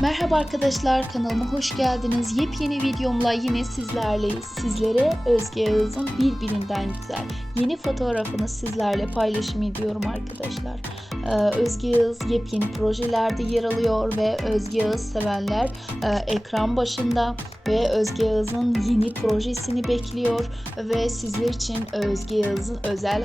Merhaba arkadaşlar kanalıma hoş geldiniz. Yepyeni videomla yine sizlerleyiz. Sizlere Özge Yağız'ın birbirinden güzel yeni fotoğrafını sizlerle paylaşım ediyorum arkadaşlar. Ee, Özge Yağız yepyeni projelerde yer alıyor ve Özge Yağız sevenler e, ekran başında ve Özge Yağız'ın yeni projesini bekliyor ve sizler için Özge Yağız'ın özel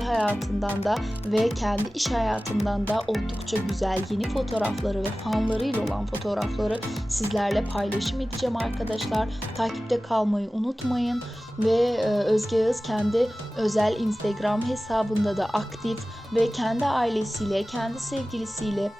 hayatından da ve kendi iş hayatından da oldukça güzel yeni fotoğrafları ve fanlarıyla olan fotoğrafları sizlerle paylaşım edeceğim arkadaşlar. Takipte kalmayı unutmayın ve e, Özge Yağız kendi özel Instagram hesabında da aktif ve kendi ailesiyle, kendi sevgilisiyle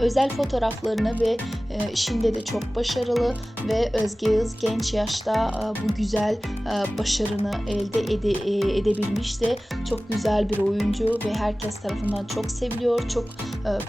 özel fotoğraflarını ve e, işinde de çok başarılı ve Özge Yağız genç yaşta e, bu güzel e, başarını elde ede- e, edebilmişti. Çok güzel bir oyuncu ve herkes tarafından çok seviliyor. Çok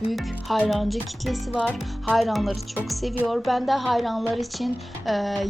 büyük hayrancı kitlesi var. Hayranları çok seviyor. Ben de hayranlar için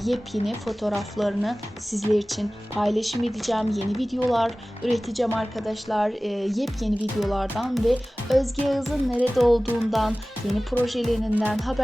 yepyeni fotoğraflarını sizler için paylaşım edeceğim. Yeni videolar üreteceğim arkadaşlar. Yepyeni videolardan ve Özge Yağız'ın nerede olduğundan, 비니 프로실리는 난 허별